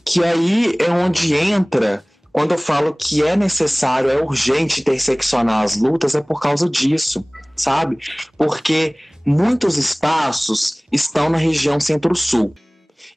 que aí é onde entra quando eu falo que é necessário, é urgente interseccionar as lutas, é por causa disso, sabe? Porque muitos espaços estão na região centro-sul.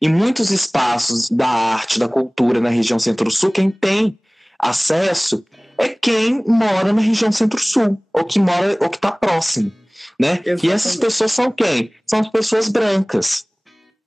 E muitos espaços da arte, da cultura na região centro-sul, quem tem acesso é quem mora na região centro-sul, ou que mora, ou que está próximo, né? Exatamente. E essas pessoas são quem? São as pessoas brancas,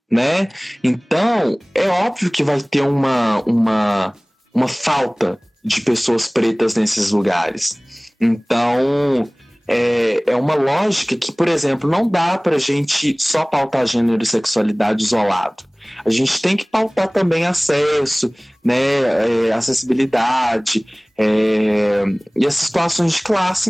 né? Então, é óbvio que vai ter uma, uma uma falta de pessoas pretas nesses lugares. Então, é, é uma lógica que, por exemplo, não dá para a gente só pautar gênero e sexualidade isolado. A gente tem que pautar também acesso, né, é, acessibilidade é, e as situações de classe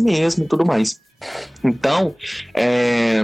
mesmo e tudo mais. Então, é,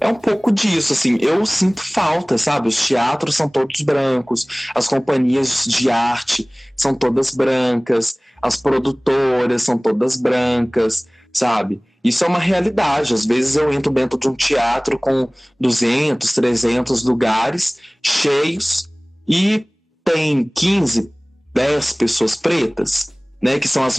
é um pouco disso, assim. Eu sinto falta, sabe? Os teatros são todos brancos, as companhias de arte são todas brancas, as produtoras são todas brancas, sabe? Isso é uma realidade. Às vezes eu entro dentro de um teatro com 200, 300 lugares cheios e tem 15, 10 pessoas pretas, né, que são as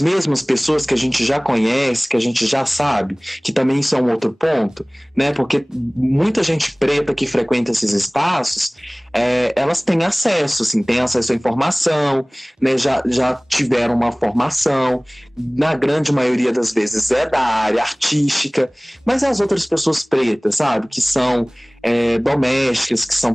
mesmas pessoas que a gente já conhece, que a gente já sabe, que também isso é um outro ponto, né, porque muita gente preta que frequenta esses espaços, é, elas têm acesso, assim, têm acesso à informação, né, já, já tiveram uma formação, na grande maioria das vezes é da área artística, mas as outras pessoas pretas, sabe, que são é, domésticas, que são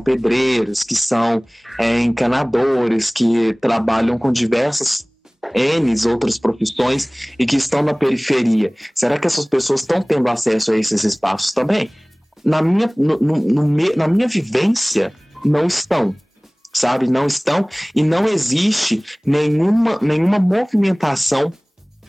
pedreiros, que são é, encanadores, que trabalham com diversas N outras profissões e que estão na periferia. Será que essas pessoas estão tendo acesso a esses espaços também? Na minha, no, no, no, na minha vivência, não estão. Sabe? Não estão. E não existe nenhuma, nenhuma movimentação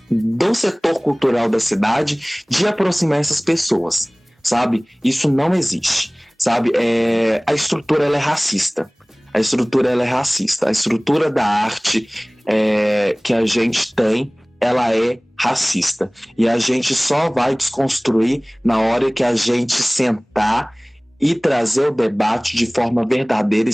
do setor cultural da cidade de aproximar essas pessoas. Sabe? Isso não existe. Sabe? É, a estrutura ela é racista. A estrutura ela é racista. A estrutura da arte é, que a gente tem, ela é racista. E a gente só vai desconstruir na hora que a gente sentar e trazer o debate de forma verdadeira e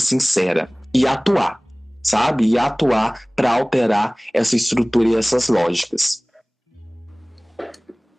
sincera. E atuar, sabe? E atuar para alterar essa estrutura e essas lógicas.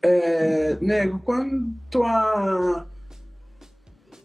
É, nego, quanto a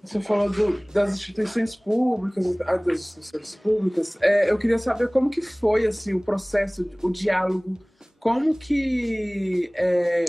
você falou do, das instituições públicas, ah, das instituições públicas. É, eu queria saber como que foi assim o processo, o diálogo, como que é,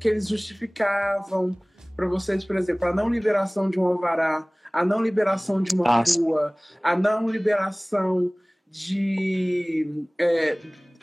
que eles justificavam para vocês, por exemplo, a não liberação de um alvará, a não liberação de uma ah, rua, a não liberação de é,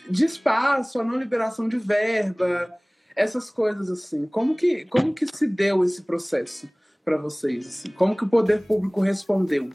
de espaço, a não liberação de verba, essas coisas assim. Como que como que se deu esse processo? Para vocês? Assim? Como que o poder público respondeu?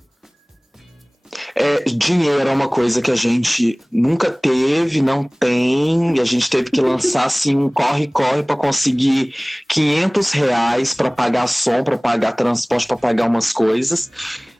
É, dinheiro é uma coisa que a gente nunca teve, não tem, e a gente teve que lançar assim um corre-corre para conseguir 500 reais para pagar som, para pagar transporte, para pagar umas coisas.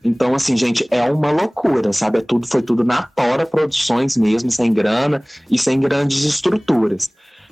Então, assim, gente, é uma loucura, sabe? É tudo, foi tudo na tora produções mesmo, sem grana e sem grandes estruturas.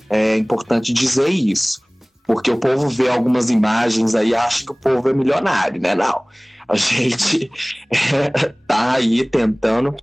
É importante dizer isso. Porque o povo vê algumas imagens aí e acha que o povo é milionário, né? Não. A gente é, tá aí tentando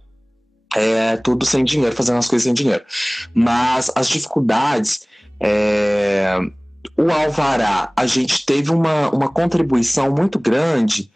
é, tudo sem dinheiro, fazendo as coisas sem dinheiro. Mas as dificuldades. É, o Alvará, a gente teve uma, uma contribuição muito grande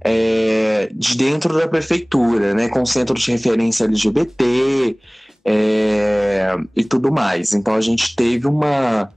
é, de dentro da prefeitura, né, com o centro de referência LGBT é, e tudo mais. Então a gente teve uma,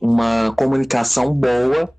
uma comunicação boa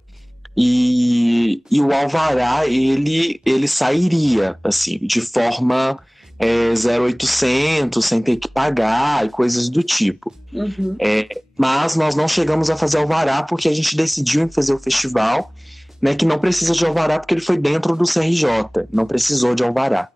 e, e o alvará ele ele sairia assim de forma é, 0800 sem ter que pagar e coisas do tipo uhum. é, mas nós não chegamos a fazer alvará porque a gente decidiu em fazer o festival né que não precisa de alvará porque ele foi dentro do CRJ não precisou de alvará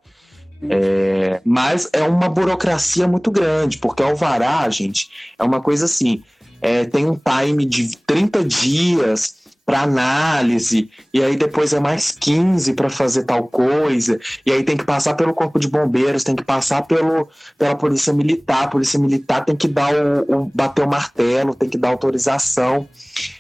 uhum. é, mas é uma burocracia muito grande porque alvará gente é uma coisa assim é, tem um time de 30 dias para análise, e aí depois é mais 15 para fazer tal coisa, e aí tem que passar pelo corpo de bombeiros, tem que passar pelo, pela polícia militar, a polícia militar tem que dar o, o bater o martelo, tem que dar autorização.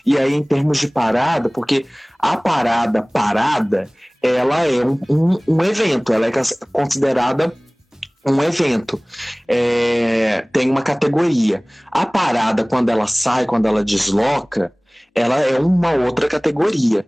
E aí, em termos de parada, porque a parada parada, ela é um, um, um evento, ela é considerada um evento é, tem uma categoria. A parada, quando ela sai, quando ela desloca, ela é uma outra categoria.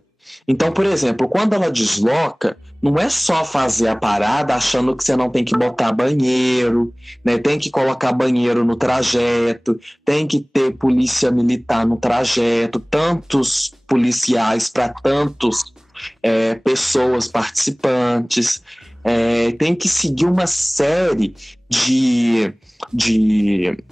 Então, por exemplo, quando ela desloca, não é só fazer a parada achando que você não tem que botar banheiro, né? tem que colocar banheiro no trajeto, tem que ter polícia militar no trajeto, tantos policiais para tantos é, pessoas participantes é, tem que seguir uma série de, de,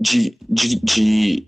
de, de, de,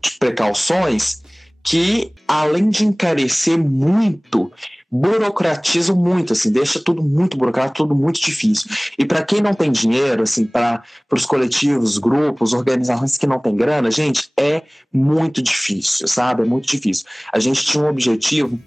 de precauções que, além de encarecer muito, burocratizam muito, assim, deixa tudo muito burocrático, tudo muito difícil. E para quem não tem dinheiro, assim, para os coletivos, grupos, organizações que não têm grana, gente, é muito difícil, sabe? É muito difícil. A gente tinha um objetivo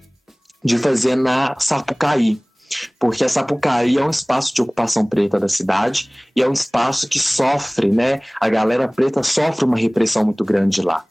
de fazer na Sapucaí, porque a Sapucaí é um espaço de ocupação preta da cidade e é um espaço que sofre, né? A galera preta sofre uma repressão muito grande lá.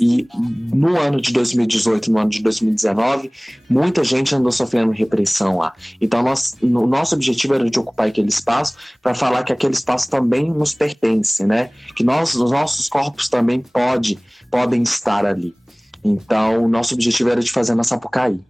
E no ano de 2018, no ano de 2019, muita gente andou sofrendo repressão lá. Então, nós, nosso objetivo era de ocupar aquele espaço para falar que aquele espaço também nos pertence, né? Que nós, os nossos corpos também pode, podem estar ali. Então, o nosso objetivo era de fazer na Sapucaí.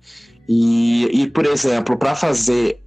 E, e por exemplo, para fazer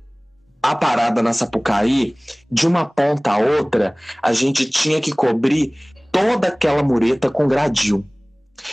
a parada na Sapucaí, de uma ponta a outra, a gente tinha que cobrir toda aquela mureta com gradil.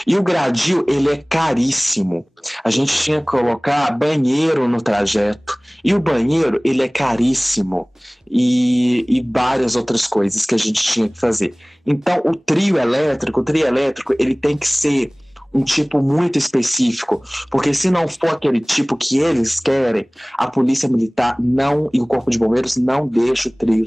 E o gradil, ele é caríssimo. A gente tinha que colocar banheiro no trajeto. E o banheiro, ele é caríssimo. E, e várias outras coisas que a gente tinha que fazer. Então, o trio elétrico, o trio elétrico, ele tem que ser um tipo muito específico, porque se não for aquele tipo que eles querem, a polícia militar não e o corpo de bombeiros não deixa o trio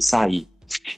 sair.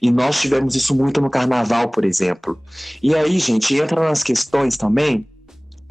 E nós tivemos isso muito no carnaval, por exemplo. E aí, gente, entra nas questões também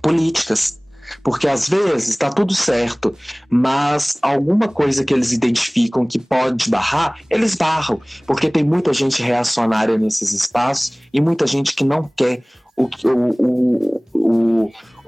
políticas. Porque às vezes está tudo certo, mas alguma coisa que eles identificam que pode barrar, eles barram. Porque tem muita gente reacionária nesses espaços e muita gente que não quer o, o, o,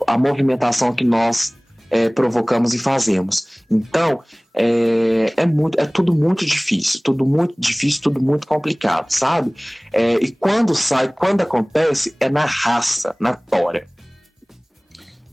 a movimentação que nós é, provocamos e fazemos. Então, é, é, muito, é tudo muito difícil, tudo muito difícil, tudo muito complicado, sabe? É, e quando sai, quando acontece, é na raça, na tora.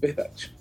Verdade.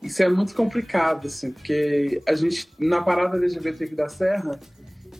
Isso é muito complicado, assim, porque a gente, na parada LGBT da Serra,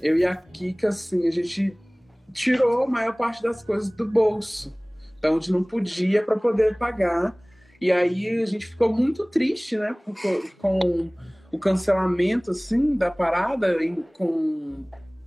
eu e a Kika, assim, a gente tirou a maior parte das coisas do bolso onde não podia para poder pagar. E aí a gente ficou muito triste, né? Com o cancelamento, assim, da parada, em, com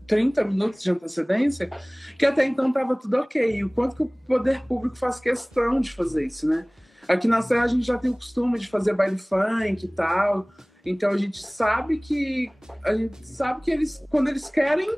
30 minutos de antecedência, que até então estava tudo ok. O quanto que o poder público faz questão de fazer isso, né? Aqui na Serra a gente já tem o costume de fazer baile funk e tal. Então a gente sabe que a gente sabe que eles quando eles querem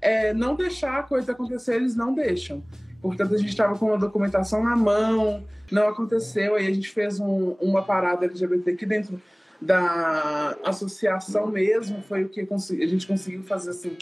é, não deixar a coisa acontecer, eles não deixam. Portanto, a gente estava com a documentação na mão, não aconteceu. Aí a gente fez um, uma parada LGBT aqui dentro da associação mesmo. Foi o que a gente conseguiu fazer assim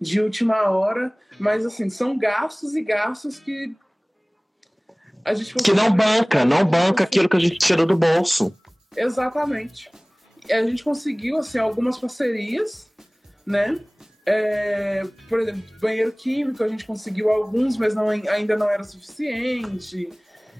de última hora. Mas assim, são gastos e gastos que a gente que não banca, não banca aquilo que a gente tira do bolso. Exatamente. A gente conseguiu assim algumas parcerias, né? É, por exemplo, banheiro químico, a gente conseguiu alguns, mas não, ainda não era suficiente.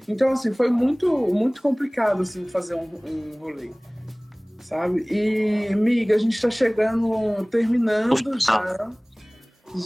Então, assim, foi muito, muito complicado, assim, fazer um, um rolê, sabe? E, amiga, a gente tá chegando, terminando já.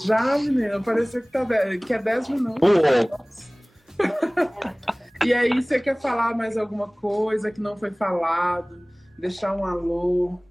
Já, menina, parecia que, tá, que é 10 minutos. e aí, você quer falar mais alguma coisa que não foi falado? Deixar um alô?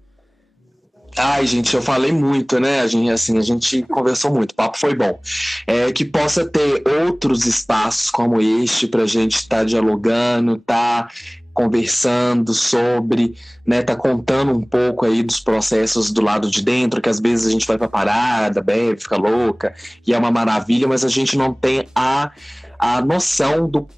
Ai, gente, eu falei muito, né? A gente, assim, a gente conversou muito, o papo foi bom. É, que possa ter outros espaços como este para a gente estar tá dialogando, tá conversando sobre, né, tá contando um pouco aí dos processos do lado de dentro, que às vezes a gente vai pra parada, bebe, fica louca, e é uma maravilha, mas a gente não tem a, a noção do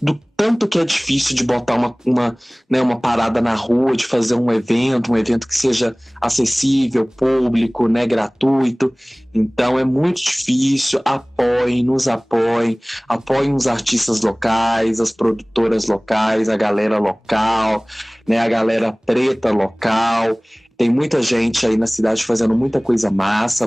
do tanto que é difícil de botar uma, uma, né, uma parada na rua, de fazer um evento, um evento que seja acessível, público, né, gratuito. Então é muito difícil. Apoiem, nos apoiem, apoiem os artistas locais, as produtoras locais, a galera local, né, a galera preta local. Tem muita gente aí na cidade fazendo muita coisa massa.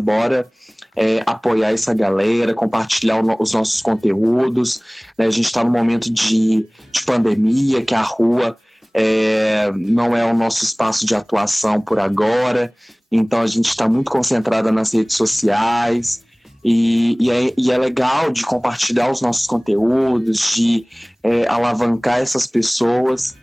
Bora é, apoiar essa galera, compartilhar o, os nossos conteúdos. Né? A gente está no momento de, de pandemia, que a rua é, não é o nosso espaço de atuação por agora, então a gente está muito concentrada nas redes sociais. E, e, é, e, é, legal de compartilhar os nossos conteúdos, de é, alavancar essas pessoas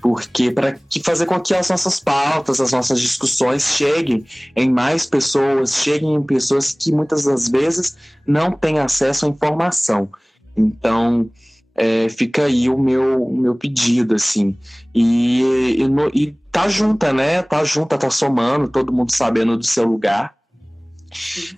porque para fazer com que as nossas pautas, as nossas discussões cheguem em mais pessoas, cheguem em pessoas que muitas das vezes não têm acesso à informação. Então, é, fica aí o meu, o meu pedido, assim. E, e, no, e tá junta, né? Tá junta, tá somando, todo mundo sabendo do seu lugar.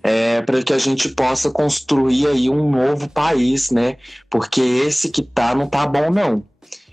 É, para que a gente possa construir aí um novo país, né? Porque esse que tá não tá bom, não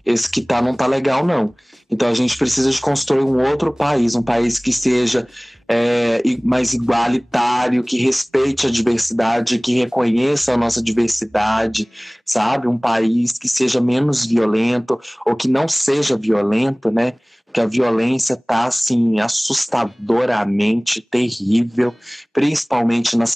esse que tá não tá legal, não. Então a gente precisa de construir um outro país, um país que seja é, mais igualitário que respeite a diversidade, que reconheça a nossa diversidade, sabe? Um país que seja menos violento ou que não seja violento, né? Que a violência tá assim assustadoramente terrível, principalmente nas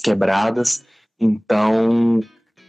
quebradas. Então,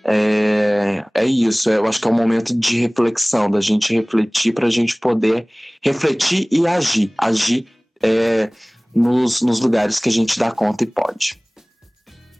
é, é isso. Eu acho que é um momento de reflexão, da gente refletir para a gente poder refletir e agir. Agir é, nos, nos lugares que a gente dá conta e pode.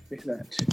Verdade.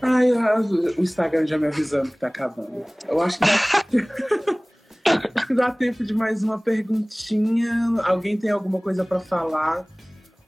Ai, o Instagram já me avisando que tá acabando. Eu acho que dá, acho que dá tempo de mais uma perguntinha. Alguém tem alguma coisa para falar?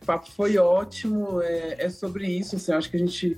O papo foi ótimo. É, é sobre isso. Assim, acho que a gente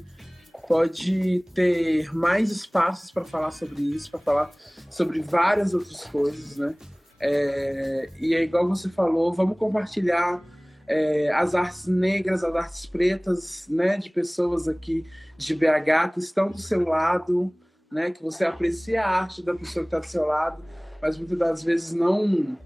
pode ter mais espaços para falar sobre isso, para falar sobre várias outras coisas, né? É, e é igual você falou, vamos compartilhar é, as artes negras, as artes pretas, né, de pessoas aqui de BH que estão do seu lado, né, que você aprecia a arte da pessoa que está do seu lado, mas muitas das vezes não,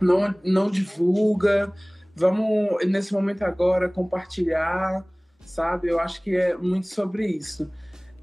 não, não divulga. Vamos nesse momento agora compartilhar sabe? Eu acho que é muito sobre isso.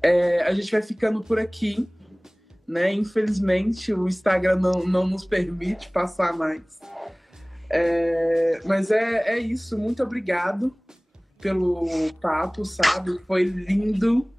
É, a gente vai ficando por aqui, né? Infelizmente, o Instagram não, não nos permite passar mais. É, mas é, é isso. Muito obrigado pelo papo, sabe? Foi lindo.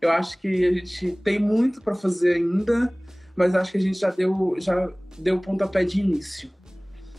Eu acho que a gente tem muito para fazer ainda, mas acho que a gente já deu já deu pontapé de início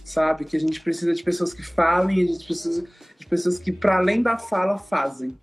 sabe? Que a gente precisa de pessoas que falem, a gente precisa de pessoas que, para além da fala, fazem,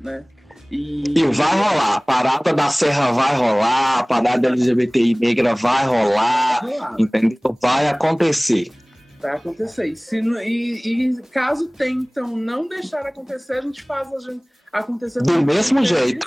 né? E... e... vai rolar. A parada da Serra vai rolar, a parada LGBTI negra vai rolar, vai rolar. entendeu? Vai acontecer. Vai acontecer. E, se, e, e, caso tentam não deixar acontecer, a gente faz a gente acontecer. Do mesmo jeito.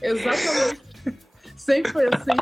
Exatamente. Sempre foi assim.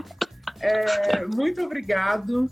É, muito obrigado.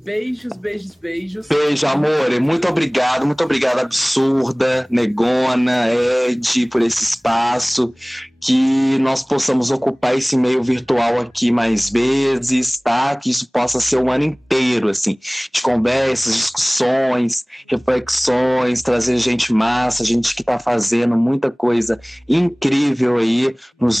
Beijos, beijos, beijos. Beijo, amor. Muito obrigado, muito obrigado, Absurda, Negona, Ed, por esse espaço. Que nós possamos ocupar esse meio virtual aqui mais vezes, tá? Que isso possa ser o um ano inteiro, assim, de conversas, discussões, reflexões, trazer gente massa, gente que tá fazendo muita coisa incrível aí nos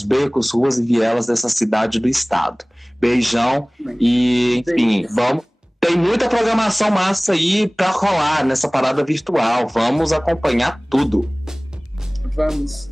becos, ruas e vielas dessa cidade do estado. Beijão e, enfim, vamos tem muita programação massa aí para rolar nessa parada virtual. Vamos acompanhar tudo. Vamos.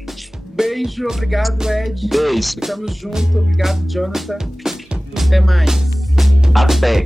Beijo, obrigado, Ed. Beijo. Estamos juntos. Obrigado, Jonathan. Até mais. Até.